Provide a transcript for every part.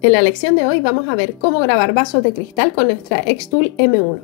En la lección de hoy vamos a ver cómo grabar vasos de cristal con nuestra Xtool M1.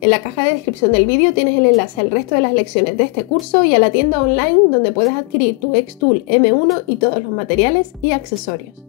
En la caja de descripción del vídeo tienes el enlace al resto de las lecciones de este curso y a la tienda online donde puedes adquirir tu Xtool M1 y todos los materiales y accesorios.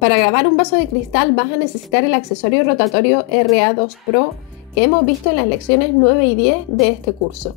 Para grabar un vaso de cristal vas a necesitar el accesorio rotatorio RA2 Pro que hemos visto en las lecciones 9 y 10 de este curso.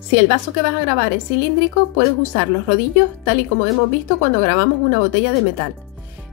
Si el vaso que vas a grabar es cilíndrico, puedes usar los rodillos tal y como hemos visto cuando grabamos una botella de metal.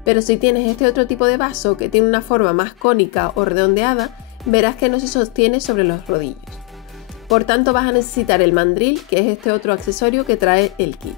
Pero si tienes este otro tipo de vaso que tiene una forma más cónica o redondeada, verás que no se sostiene sobre los rodillos. Por tanto vas a necesitar el mandril, que es este otro accesorio que trae el kit.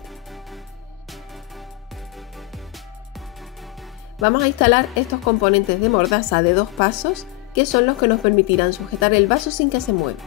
Vamos a instalar estos componentes de mordaza de dos pasos, que son los que nos permitirán sujetar el vaso sin que se mueva.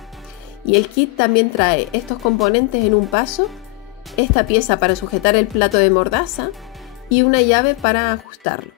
Y el kit también trae estos componentes en un paso, esta pieza para sujetar el plato de mordaza y una llave para ajustarlo.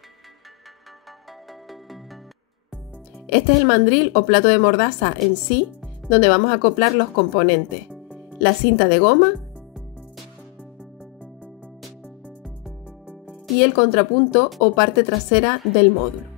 Este es el mandril o plato de mordaza en sí, donde vamos a acoplar los componentes, la cinta de goma y el contrapunto o parte trasera del módulo.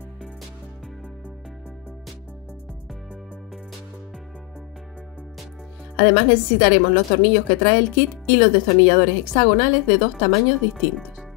Además necesitaremos los tornillos que trae el kit y los destornilladores hexagonales de dos tamaños distintos.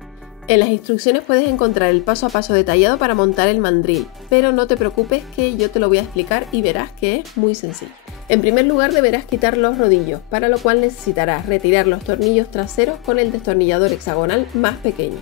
En las instrucciones puedes encontrar el paso a paso detallado para montar el mandril, pero no te preocupes que yo te lo voy a explicar y verás que es muy sencillo. En primer lugar deberás quitar los rodillos, para lo cual necesitarás retirar los tornillos traseros con el destornillador hexagonal más pequeño.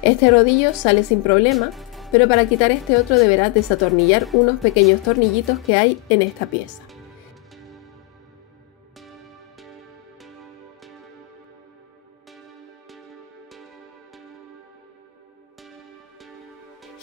Este rodillo sale sin problema, pero para quitar este otro deberás desatornillar unos pequeños tornillitos que hay en esta pieza.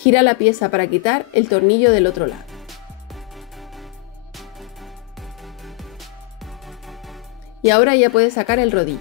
Gira la pieza para quitar el tornillo del otro lado. Y ahora ya puedes sacar el rodillo.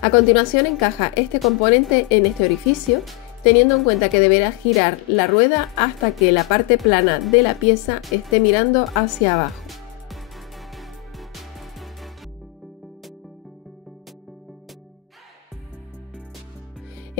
A continuación encaja este componente en este orificio, teniendo en cuenta que deberás girar la rueda hasta que la parte plana de la pieza esté mirando hacia abajo.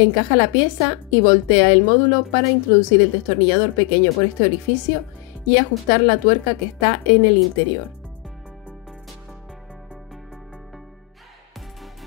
Encaja la pieza y voltea el módulo para introducir el destornillador pequeño por este orificio y ajustar la tuerca que está en el interior.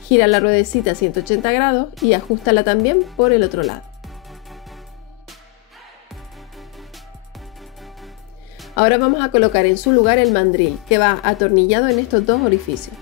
Gira la ruedecita a 180 grados y ajustala también por el otro lado. Ahora vamos a colocar en su lugar el mandril que va atornillado en estos dos orificios.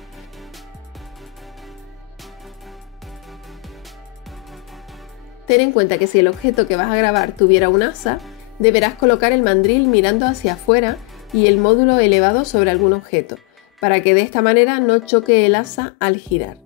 Ten en cuenta que si el objeto que vas a grabar tuviera un asa, deberás colocar el mandril mirando hacia afuera y el módulo elevado sobre algún objeto, para que de esta manera no choque el asa al girar.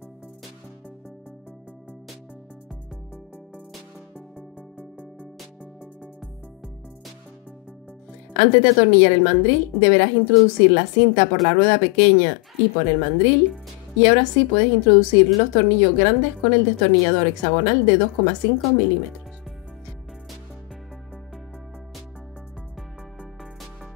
Antes de atornillar el mandril, deberás introducir la cinta por la rueda pequeña y por el mandril y ahora sí puedes introducir los tornillos grandes con el destornillador hexagonal de 2,5 milímetros.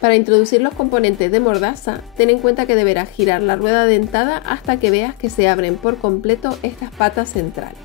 Para introducir los componentes de mordaza, ten en cuenta que deberás girar la rueda dentada hasta que veas que se abren por completo estas patas centrales.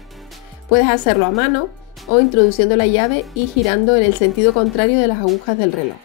Puedes hacerlo a mano o introduciendo la llave y girando en el sentido contrario de las agujas del reloj.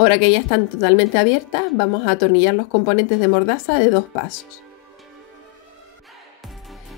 Ahora que ya están totalmente abiertas, vamos a atornillar los componentes de mordaza de dos pasos.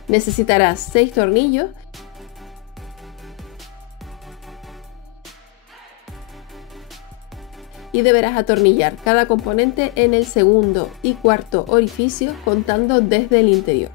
Necesitarás 6 tornillos y deberás atornillar cada componente en el segundo y cuarto orificio contando desde el interior.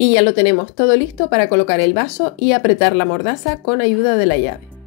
Y ya lo tenemos todo listo para colocar el vaso y apretar la mordaza con ayuda de la llave.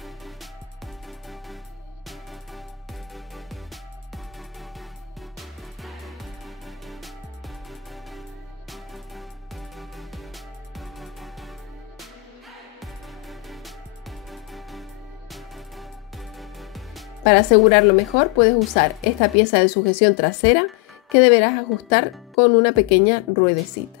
Para asegurarlo mejor puedes usar esta pieza de sujeción trasera que deberás ajustar con una pequeña ruedecita.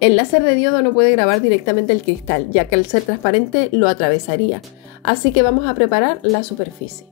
El láser de diodo no puede grabar directamente el cristal, ya que al ser transparente lo atravesaría, así que vamos a preparar la superficie.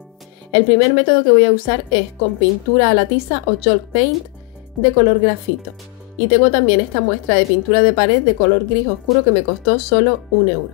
El primer método que voy a usar es con pintura a la tiza o chalk paint de color grafito. Y tengo también esta muestra de pintura de pared de color gris oscuro que me costó solo un euro.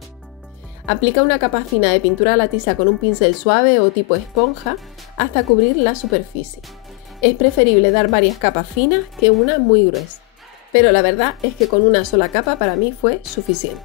Aplica una capa fina de pintura a la tiza con un pincel suave o tipo esponja hasta cubrir la superficie. Es preferible dar varias capas finas que una muy gruesa, pero la verdad es que con una sola capa para mí fue suficiente.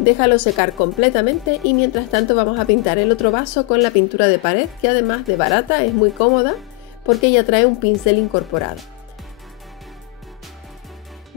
Déjalo secar completamente y mientras tanto vamos a pintar el otro vaso con la pintura de pared que además de barata es muy cómoda porque ya trae un pincel incorporado.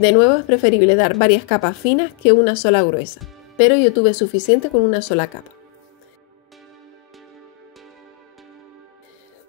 De nuevo es preferible dar varias capas finas que una sola gruesa, pero yo tuve suficiente con una sola capa.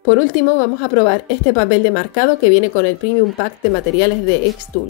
Por último vamos a probar este papel de marcado que viene con el Premium Pack de materiales de Xtool.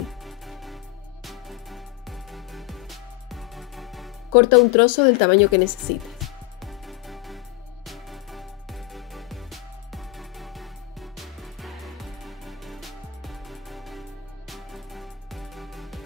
Corta un trozo del tamaño que necesites.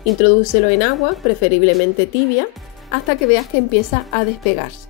Introdúcelo en agua, preferiblemente tibia, hasta que veas que empieza a despegarse.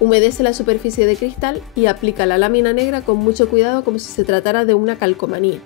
Humedece la superficie de cristal y aplica la lámina negra con mucho cuidado como si se tratara de una calcomanía.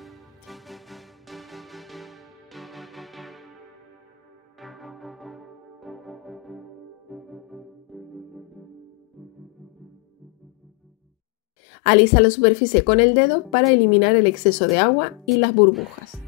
Alisa la superficie con el dedo para eliminar el exceso de agua y las burbujas.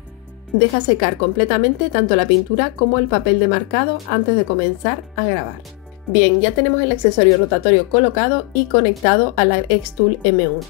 Deja secar completamente tanto la pintura como el papel de marcado antes de comenzar a grabar. Bien, ya tenemos el accesorio rotatorio colocado y conectado a la Xtool M1.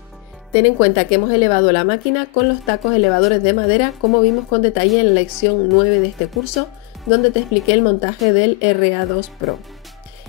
Ten en cuenta que hemos elevado la máquina con los tacos elevadores de madera como vimos con detalle en la lección 9 de este curso donde te expliqué el montaje del RA2 Pro.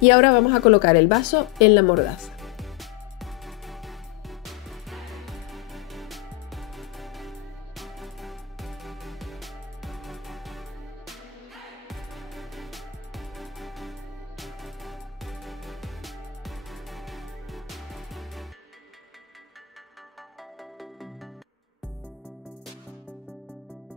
Y ahora vamos a colocar el vaso en la mordaza.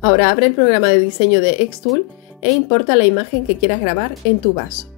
Ahora abre el programa de diseño de Xtool e importa la imagen que quieras grabar en tu vaso.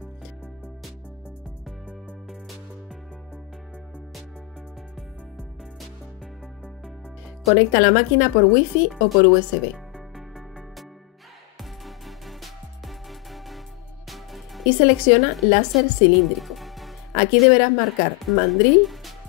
Conecta la máquina por Wi-Fi o por USB. Y selecciona láser cilíndrico. Aquí deberás marcar mandril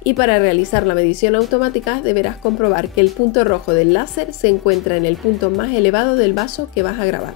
y para realizar la medición automática deberás comprobar que el punto rojo del láser se encuentra en el punto más elevado del vaso que vas a grabar.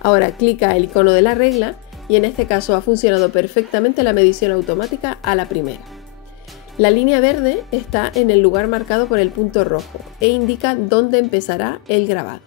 Ahora clica el icono de la regla y en este caso ha funcionado perfectamente la medición automática a la primera. La línea verde está en el lugar marcado por el punto rojo e indica dónde empezará el grabado.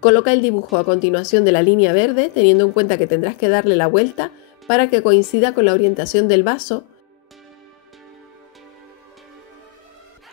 Coloca el dibujo a continuación de la línea verde teniendo en cuenta que tendrás que darle la vuelta para que coincida con la orientación del vaso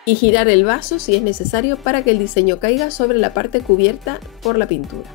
y girar el vaso si es necesario para que el diseño caiga sobre la parte cubierta por la pintura.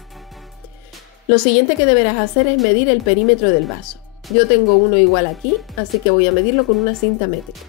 Lo siguiente que deberás hacer es medir el perímetro del vaso. Yo tengo uno igual aquí, así que voy a medirlo con una cinta métrica.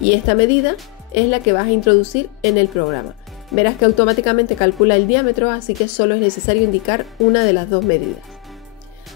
Y esta medida es la que vas a introducir en el programa. Verás que automáticamente calcula el diámetro, así que solo es necesario indicar una de las dos medidas.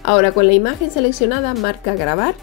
Ahora con la imagen seleccionada marca grabar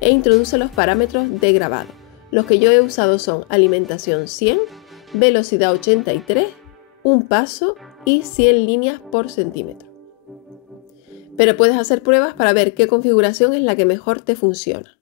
e introduce los parámetros de grabado. Los que yo he usado son alimentación 100, velocidad 83 un paso y 100 líneas por centímetro. Pero puedes hacer pruebas para ver qué configuración es la que mejor te funciona.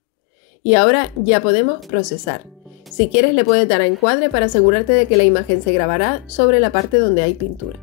Y ahora ya podemos procesar. Si quieres le puedes dar a encuadre para asegurarte de que la imagen se grabará sobre la parte donde hay pintura.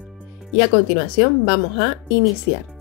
Y a continuación vamos a iniciar.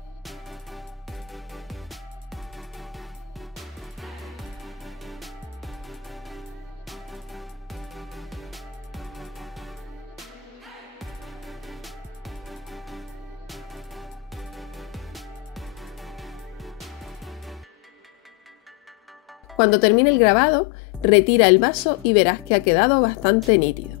Cuando termine el grabado, retira el vaso y verás que ha quedado bastante nítido.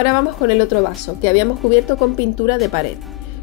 Ahora vamos con el otro vaso, que habíamos cubierto con pintura de pared.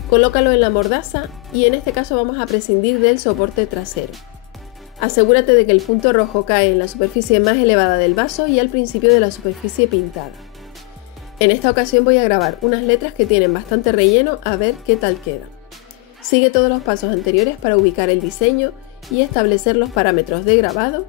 Colócalo en la mordaza y en este caso vamos a prescindir del soporte trasero. Asegúrate de que el punto rojo cae en la superficie más elevada del vaso y al principio de la superficie pintada. En esta ocasión voy a grabar unas letras que tienen bastante relleno a ver qué tal quedan. Sigue todos los pasos anteriores para ubicar el diseño y establecer los parámetros de grabado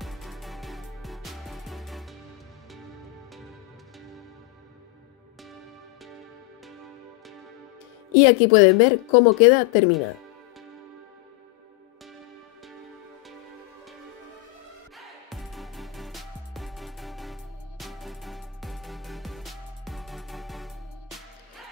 y aquí pueden ver cómo queda terminado.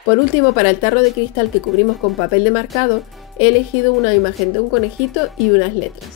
Por último, para el tarro de cristal que cubrimos con papel de marcado, he elegido una imagen de un conejito y unas letras.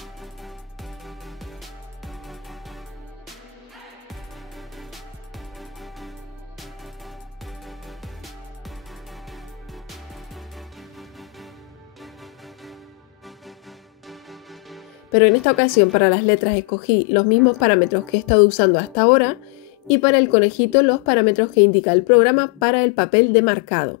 Pero en esta ocasión para las letras escogí los mismos parámetros que he estado usando hasta ahora y para el conejito los parámetros que indica el programa para el papel de marcado,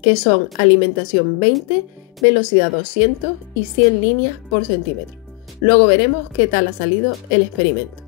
que son alimentación 20, velocidad 200 y 100 líneas por centímetro. Luego veremos qué tal ha salido el experimento.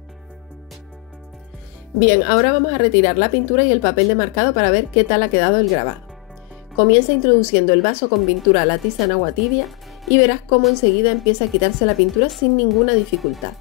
Bien, ahora vamos a retirar la pintura y el papel de marcado para ver qué tal ha quedado el grabado. Comienza introduciendo el vaso con pintura a la tiza en agua tibia y verás cómo enseguida empieza a quitarse la pintura sin ninguna dificultad.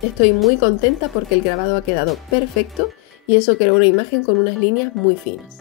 Estoy muy contenta porque el grabado ha quedado perfecto y eso crea una imagen con unas líneas muy finas.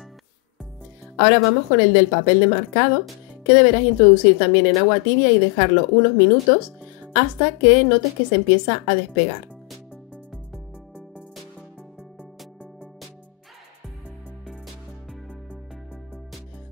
Ahora vamos con el del papel de marcado, que deberás introducir también en agua tibia y dejarlo unos minutos hasta que notes que se empieza a despegar.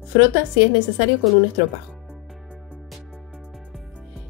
Frota si es necesario con un estropajo.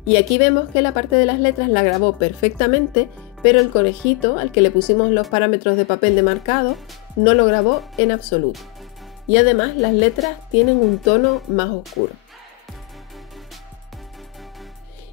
Y aquí vemos que la parte de las letras la grabó perfectamente, pero el conejito al que le pusimos los parámetros de papel de marcado no lo grabó en absoluto y además las letras tienen un tono más oscuro.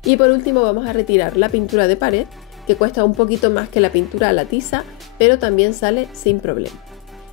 Y por último vamos a retirar la pintura de pared, que cuesta un poquito más que la pintura a la tiza, pero también sale sin problema.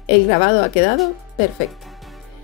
El grabado ha quedado perfecto.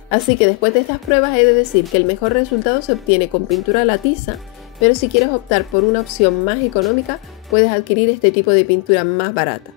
Así que después de estas pruebas he de decir que el mejor resultado se obtiene con pintura a la tiza, pero si quieres optar por una opción más económica, puedes adquirir este tipo de pintura más barata.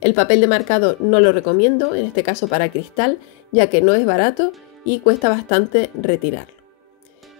El papel de marcado no lo recomiendo, en este caso para cristal, ya que no es barato y cuesta bastante retirarlo.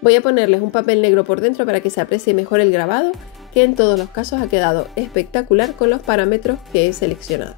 Voy a ponerles un papel negro por dentro para que se aprecie mejor el grabado, que en todos los casos ha quedado espectacular con los parámetros que he seleccionado.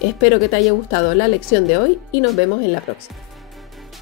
Espero que te haya gustado la lección de hoy y nos vemos en la próxima.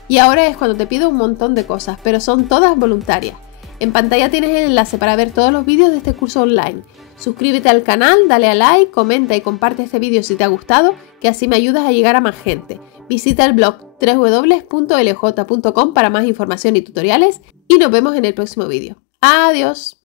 Y ahora es cuando te pido un montón de cosas, pero son todas voluntarias. En pantalla tienes el enlace para ver todos los vídeos de este curso online. Suscríbete al canal, dale a like, comenta y comparte este vídeo si te ha gustado, que así me ayudas a llegar a más gente. Visita el blog www.lj.com para más información y tutoriales y nos vemos en el próximo vídeo. Adiós.